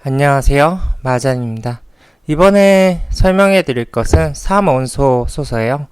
안녕하세요. 마잔입니다. 이번에 설명해 드릴 것은 3원소 소서예요.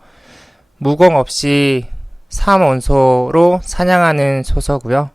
무공 없이 3원소로 사냥하는 소서고요.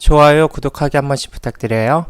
좋아요, 구독하기 한 번씩 부탁드려요.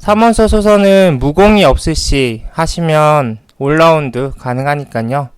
3원소 소서는 무공이 없을 시 하시면 올라운드 가능하니까요.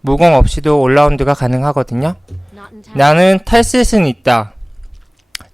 무공 없이도 올라운드가 가능하거든요. 나는 탈셋은 있다.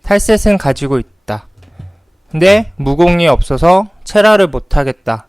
탈셋은 가지고 있다. 근데 무공이 없어서 체라를 못하겠다.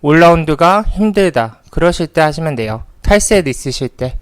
올라운드가 힘들다. 그러실 때 하시면 돼요. 탈셋 있으실 때.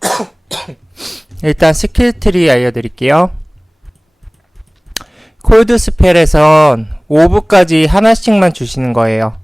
일단 스킬 트리 알려드릴게요. 콜드 스펠에선 5부까지 하나씩만 주시는 거예요.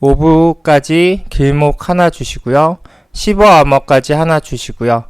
5부까지 길목 하나 주시고요. 15 아머까지 하나 주시고요.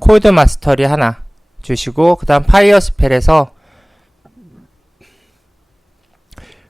콜드 마스터리 하나 주시고 그 다음 파이어 스펠에서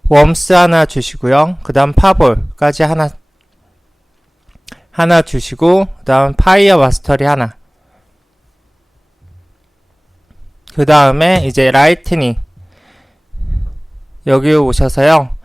웜스 하나 주시고요. 그 다음 파볼까지 하나 하나 주시고 그 다음 파이어 마스터리 하나 그 다음에 이제 라이트닝 여기 오셔서요.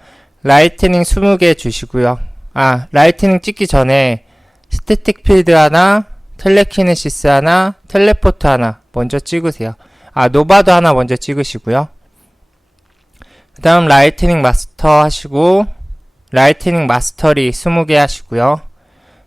라이트닝 20개 주시고요. 아 라이트닝 찍기 전에 스태틱 필드 하나 텔레키네시스 하나 텔레포트 하나 먼저 찍으세요. 아 노바도 하나 먼저 찍으시고요. 그 다음 라이트닝 마스터 하시고 라이트닝 마스터리 20개 하시고요.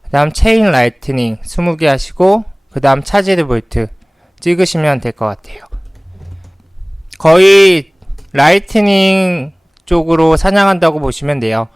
그 다음 체인 라이트닝 20개 하시고 그 다음 차지드 볼트 찍으시면 될 것 같아요. 거의 라이트닝 쪽으로 사냥한다고 보시면 돼요.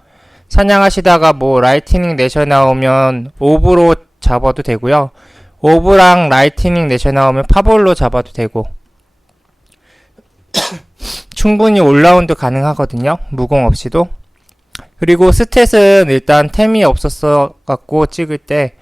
사냥하시다가 뭐 라이트닝 내셔 나오면 오브로 잡아도 되고요. 오브랑 라이트닝 내셔 나오면 파볼로 잡아도 되고 충분히 올라운드 가능하거든요. 무공 없이도. 그리고 스탯은 일단 템이 없었어 갖고 찍을 때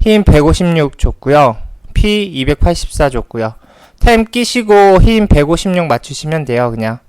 힘 156 줬고요. 피284 줬고요. 템 끼시고 힘 156 맞추시면 돼요, 그냥.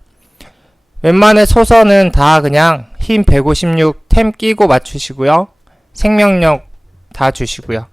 웬만한 소서는 다 그냥 힘 156 템 끼고 맞추시고요. 생명력 다 주시고요.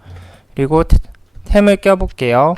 그리고 테- 템을 껴볼게요.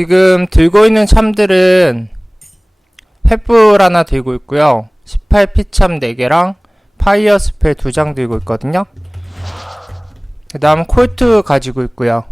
지금 들고 있는 참들은 횃불 하나 들고 있고요. 18피 참 4개랑 파이어 스펠 2장 들고 있거든요. 그 다음 콜트 가지고 있고요.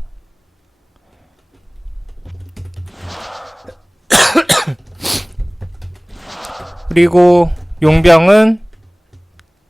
그리고 용병은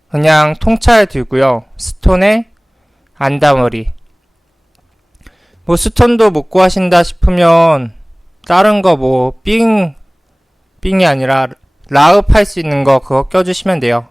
그냥 통찰 들고요. 스톤에 안다머리. 뭐 스톤도 못 구하신다 싶으면 다른 거 뭐 삥 삥이 아니라 라읍 할수 있는 거 그거 껴주시면 돼요.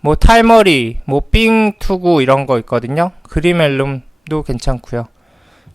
뭐 탈머리, 뭐 삥 투구 이런 거 있거든요. 그리멜룸도 괜찮고요.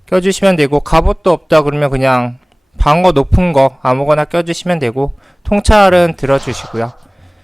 껴주시면 되고 갑옷도 없다 그러면 그냥 방어 높은 거 아무거나 껴주시면 되고 통찰은 들어주시고요.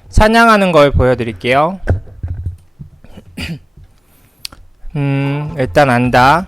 사냥하는 걸 보여드릴게요. 음 일단 안다.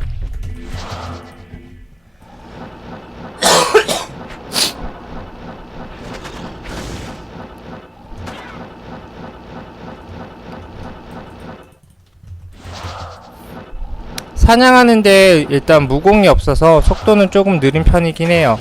사냥하는데 일단 무공이 없어서 속도는 조금 느린 편이긴 해요.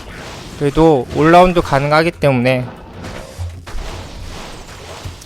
그래도 올라운드 가능하기 때문에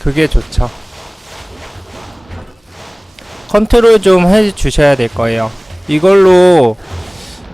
그게 좋죠. 컨트롤 좀 해주셔야 될 거예요. 이걸로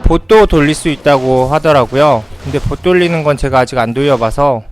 보도 돌릴 수 있다고 하더라고요. 근데 보 돌리는 건 제가 아직 안 돌려봐서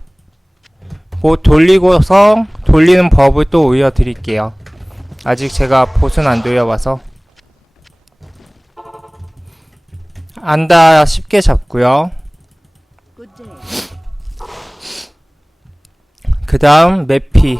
보 돌리고서 돌리는 법을 또 올려드릴게요. 아직 제가 보는 안 돌려봐서 안다 쉽게 잡고요. 그 다음 매피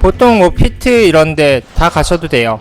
보통 뭐 피트 이런데 다 가셔도 돼요.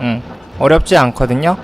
응 어렵지 않거든요.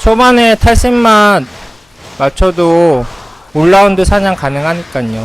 초반에 탈색만 맞춰도 올라운드 사냥 가능하니까요.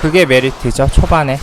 그게 메리트죠, 초반에.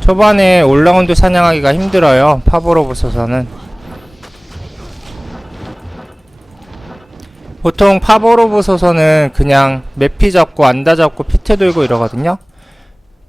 초반에 올라운드 사냥하기가 힘들어요, 파보로브소서는. 보통 파보로브소서는 그냥 매피 잡고 안다 잡고 피트 들고 이러거든요.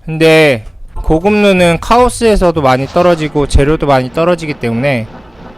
근데 고급루는 카오스에서도 많이 떨어지고 재료도 많이 떨어지기 때문에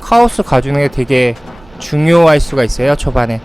카오스 가주는 게 되게 중요할 수가 있어요 초반에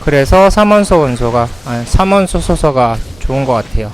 그래서 3원소 원소가 아니 3원소 소서가 좋은 것 같아요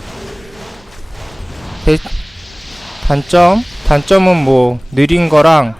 대, 단점? 단점은 뭐 느린 거랑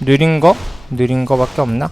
느린 거? 느린 거밖에 없나?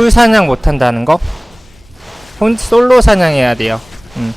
풀 사냥 못 한다는 거? 혼 솔로 사냥해야 돼요. 음.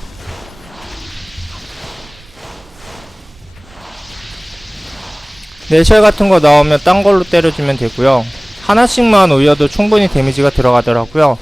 내셜 같은 거 나오면 딴 걸로 때려주면 되고요. 하나씩만 올려도 충분히 데미지가 들어가더라고요.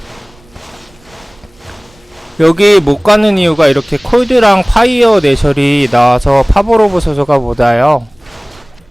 여기 못 가는 이유가 이렇게 콜드랑 파이어 내셜이 나와서 파보로브 소소가 못 와요.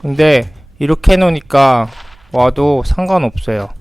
근데 이렇게 해놓으니까 와도 상관없어요.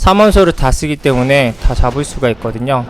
3원소를 다 쓰기 때문에 다 잡을 수가 있거든요.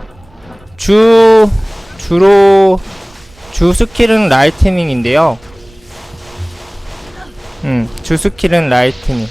주, 주로, 주 스킬은 라이트닝인데요. 음, 주 스킬은 라이트닝.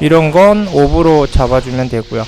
이런 건 오브로 잡아주면 되고요.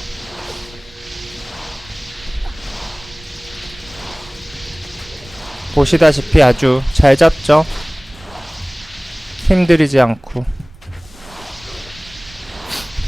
보시다시피 아주 잘 잡죠? 힘들이지 않고.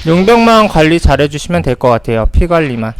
용병만 관리 잘 해주시면 될 것 같아요 피 관리만.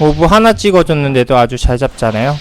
오브 하나 찍어줬는데도 아주 잘 잡잖아요.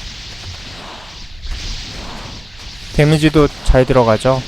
데미지도 잘 들어가죠.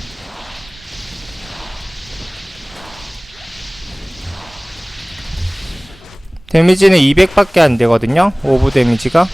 데미지는 200밖에 안 되거든요 오브 데미지가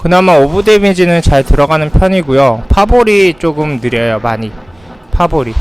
그나마 오브 데미지는 잘 들어가는 편이고요. 파볼이 조금 느려요, 많이. 파볼이.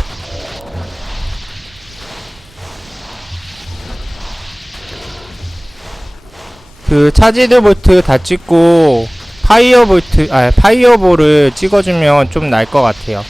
그 차지드 볼트 다 찍고 파이어 볼트, 아 파이어 볼을 찍어주면 좀 날 것 같아요.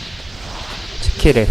스킬을.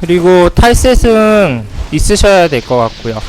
그리고 탈셋은 있으셔야 될 것 같고요.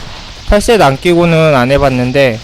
탈셋 안 끼고는 안 해봤는데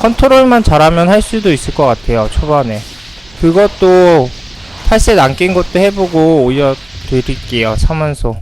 컨트롤만 잘하면 할 수도 있을 것 같아요. 초반에 그것도 탈셋 안 낀 것도 해보고 올려드릴게요. 3원소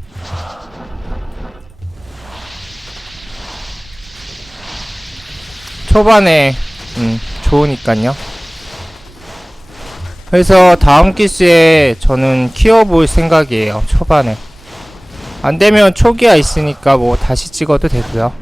초반에 음, 좋으니까요. 그래서 다음 기스에 저는 키워볼 생각이에요. 초반에. 안 되면 초기화 있으니까 뭐 다시 찍어도 되고요.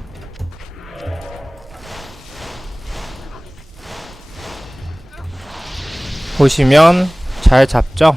보시면 잘 잡죠?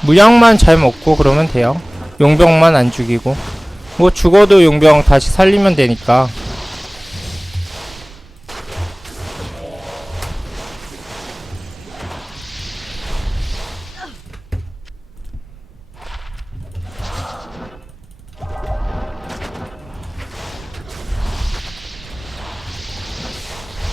무약만 잘 먹고 그러면 돼요. 용병만 안 죽이고. 뭐 죽어도 용병 다시 살리면 되니까.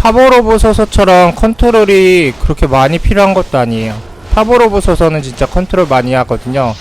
파보로브 소서처럼 컨트롤이 그렇게 많이 필요한 것도 아니에요. 파보로브 소서는 진짜 컨트롤 많이 하거든요.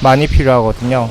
많이 필요하거든요.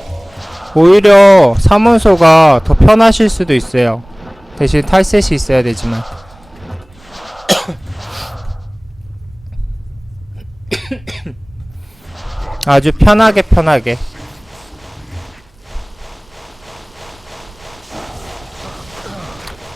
오히려 사문소가 더 편하실 수도 있어요. 대신 탈셋이 있어야 되지만. 아주 편하게 편하게.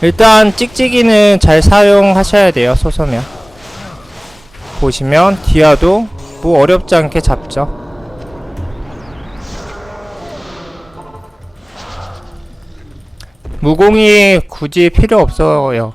일단 찍찍이는 잘 사용하셔야 돼요 소서면. 보시면 디아도 뭐 어렵지 않게 잡죠. 무공이 굳이 필요 없어요.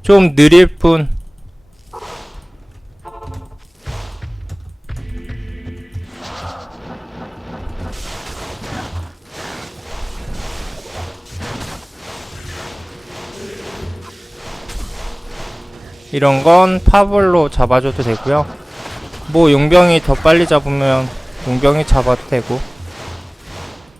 좀 느릴 뿐 이런 건 파벌로 잡아줘도 되고요. 뭐 용병이 더 빨리 잡으면 용병이 잡아도 되고.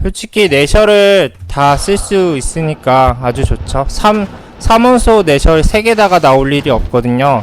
솔직히 내셔를 다 쓸 수 있으니까 아주 좋죠. 3, 3원소 내셔 3개다가 나올 일이 없거든요.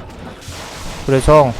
그래서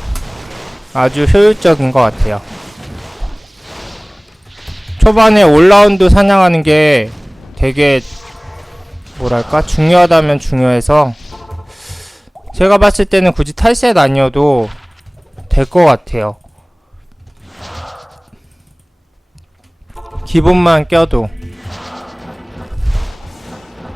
아주 효율적인 것 같아요. 초반에 올라운드 사냥하는 게 되게 뭐랄까 중요하다면 중요해서 제가 봤을 때는 굳이 탈셋 아니어도 될 것 같아요. 기본만 껴도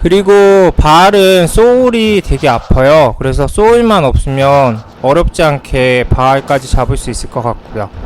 그리고 바알은 소울이 되게 아파요. 그래서 소울만 없으면 어렵지 않게 바알까지 잡을 수 있을 것 같고요.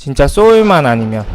진짜 소울만 아니면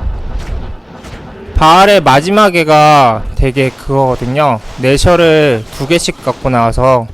바알의 마지막에가 되게 그거거든요. 내셔를 두 개씩 갖고 나와서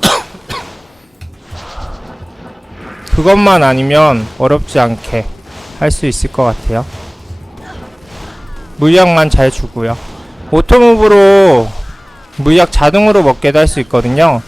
그것만 아니면 어렵지 않게 할 수 있을 것 같아요. 물약만 잘 주고요. 오토무브로 물약 자동으로 먹게도 할 수 있거든요.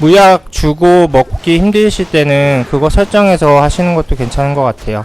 물약 주고 먹기 힘드실 때는 그거 설정해서 하시는 것도 괜찮은 것 같아요.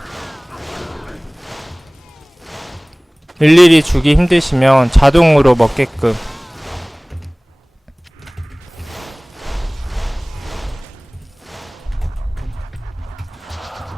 일일이 주기 힘드시면 자동으로 먹게끔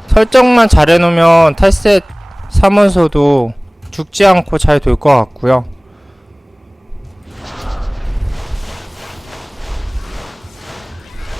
설정만 잘 해놓으면 탈셋 사면서도 죽지 않고 잘될것 같고요.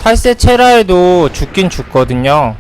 탈셋 체라에도 죽긴 죽거든요.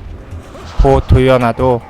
보 돌려놔도.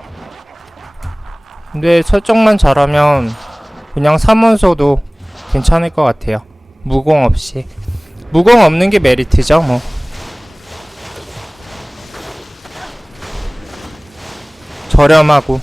근데 설정만 잘하면 그냥 3원소도 괜찮을 것 같아요. 무공 없이. 무공 없는 게 메리트죠, 뭐. 저렴하고.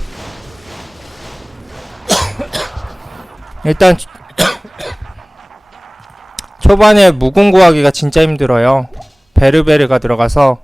일단 초반에 무공 구하기가 진짜 힘들어요. 베르베르가 들어가서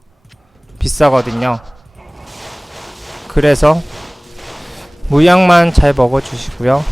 비싸거든요. 그래서 무약만 잘 먹어주시고요.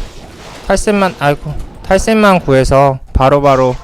탈셋만 아이고 탈셋만 구해서 바로바로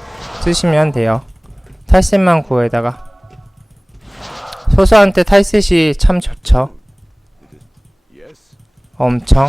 쓰시면 돼요. 탈셋만 구해다가 소소한테 탈셋이 참 좋죠. 엄청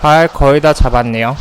발 거의 다 잡았네요.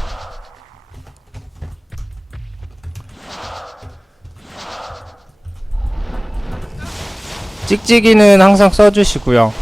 찍찍이는 항상 써주시고요.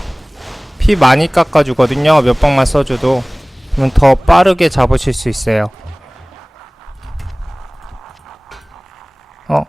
피 많이 깎아주거든요. 몇 방만 써줘도. 그러면 더 빠르게 잡으실 수 있어요. 어?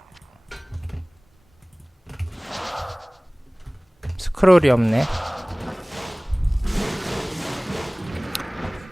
스크롤이 없네.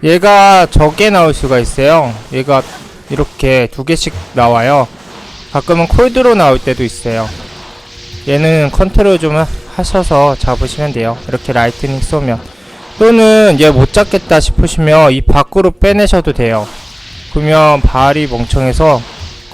얘가 적게 나올 수가 있어요. 얘가 이렇게 두 개씩 나와요. 가끔은 콜드로 나올 때도 있어요. 얘는 컨트롤 좀 하- 하셔서 잡으시면 돼요. 이렇게 라이트닝 쏘면. 또는 얘 못 잡겠다 싶으시면 이 밖으로 빼내셔도 돼요. 그러면 발이 멍청해서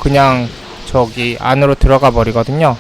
그냥 저기 안으로 들어가 버리거든요.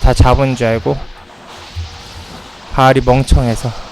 다 잡은 줄 알고. 발이 멍청해서.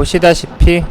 보시다시피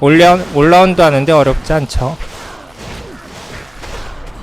올라, 올라운드 하는데 어렵지 않죠.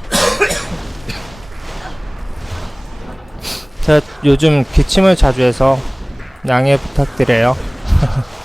제가 요즘 기침을 자주 해서 양해 부탁드려요.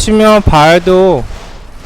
보시면 발도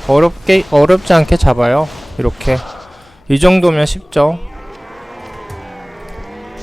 어렵게 어렵지 않게 잡아요. 이렇게 이 정도면 쉽죠.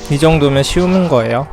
이 정도면 쉬운 거예요.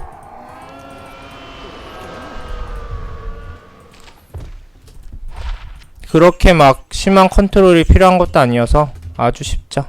그렇게 막 심한 컨트롤이 필요한 것도 아니어서 아주 쉽죠.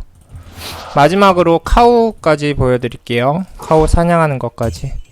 마지막으로 카우까지 보여드릴게요. 카우 사냥하는 것까지.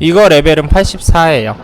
이거 레벨은 84예요.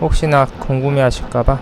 혹시나 궁금해 하실까봐.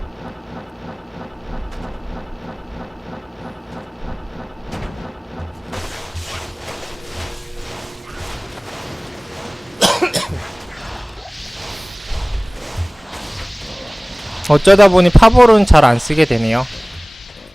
어쩌다 보니 파볼은 잘 안 쓰게 되네요.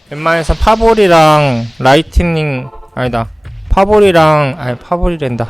웬만해서 파볼이랑 라이트닝 아니다. 파볼이랑 아니 파볼이랜다.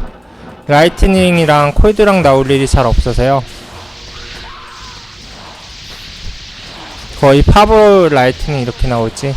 라이트닝이랑 콜드랑 나올 일이 잘 없어서요. 거의 파볼 라이트닝 이렇게 나오지.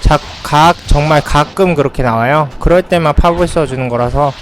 자, 각 정말 가끔 그렇게 나와요. 그럴 때만 파볼 써주는 거라서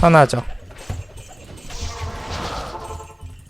편하죠.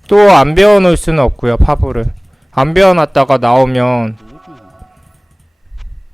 또 안 배워놓을 수는 없고요 파브를 안 배워놨다가 나오면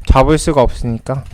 잡을 수가 없으니까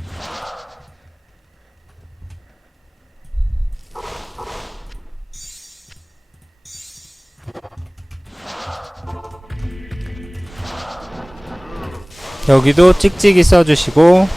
여기도 찍찍이 써주시고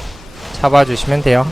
잡아주시면 돼요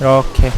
이렇게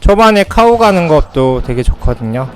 초반에 카우 가는 것도 되게 좋거든요.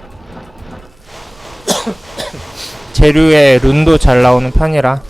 재료에 룬도 잘 나오는 편이라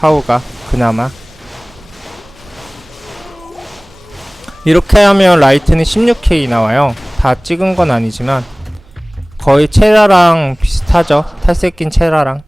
카우가 그나마 이렇게 하면 라이트는 16K 나와요. 다 찍은 건 아니지만 거의 체라랑 비슷하죠. 탈색 낀 체라랑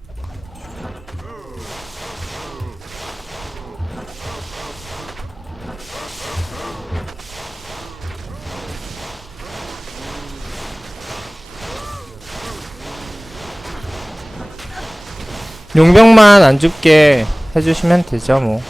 용병만 안 죽게 해주시면 되죠 뭐.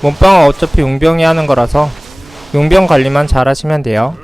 몸빵은 어차피 용병이 하는 거라서 용병 관리만 잘 하시면 돼요.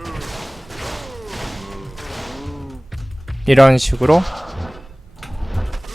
이런 식으로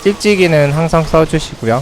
찍찍이는 항상 써주시고요.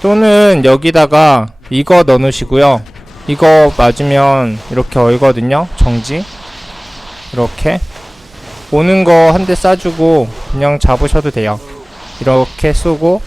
또는 여기다가 이거 넣어 놓으시고요 이거 맞으면 이렇게 얼거든요? 정지? 이렇게? 오는 거 한 대 쏴주고 그냥 잡으셔도 돼요. 이렇게 쏘고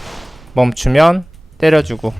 멈추면 때려주고.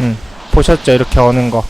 음 보셨죠? 이렇게 어는 거.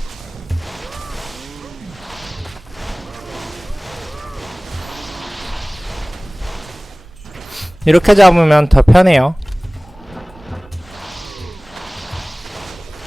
이렇게 잡으면 더 편해요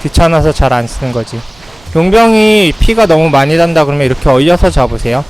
귀찮아서 잘 안 쓰는 거지. 용병이 피가 너무 많이 단다 그러면 이렇게 얼려서 잡으세요.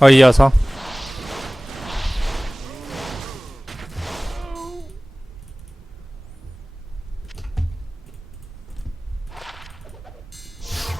얼려서.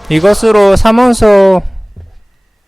이것으로 3원소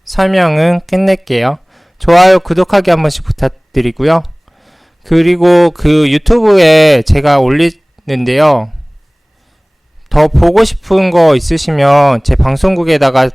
설명은 끝낼게요. 좋아요, 구독하기 한 번씩 부탁드리고요. 그리고 그 유튜브에 제가 올리는데요. 더 보고 싶은 거 있으시면 제 방송국에다가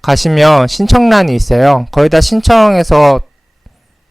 가시면 신청란이 있어요. 거기다 신청해서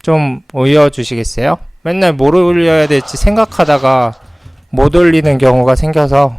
좀 올려주시겠어요? 맨날 뭘 올려야 될지 생각하다가 못 올리는 경우가 생겨서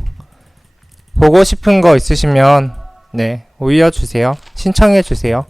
보고 싶은 거 있으시면 네 올려주세요. 신청해주세요.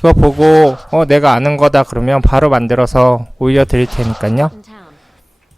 그거 보고 어 내가 아는 거다 그러면 바로 만들어서 올려 드릴 테니까요.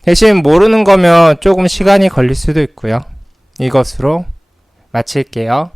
대신 모르는 거면 조금 시간이 걸릴 수도 있고요. 이것으로 마칠게요.